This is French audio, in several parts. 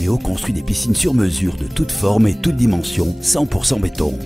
Buléo construit des piscines sur mesure de toutes formes et toutes dimensions, 100% béton.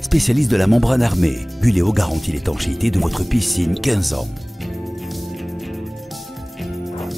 Spécialiste de la membrane armée, Buléo garantit l'étanchéité de votre piscine 15 ans.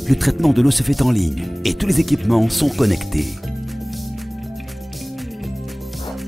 Le traitement de l'eau se fait en ligne et tous les équipements sont connectés.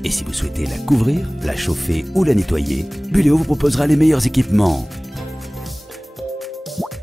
Et si vous souhaitez la couvrir, la chauffer ou la nettoyer, Buléo vous proposera les meilleurs équipements.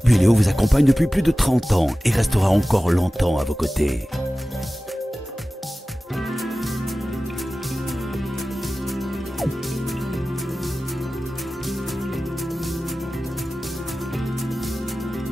Buléo vous accompagne depuis plus de 30 ans et restera encore longtemps à vos côtés.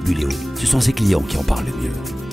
Buléo, ce sont ses clients qui en parlent le mieux.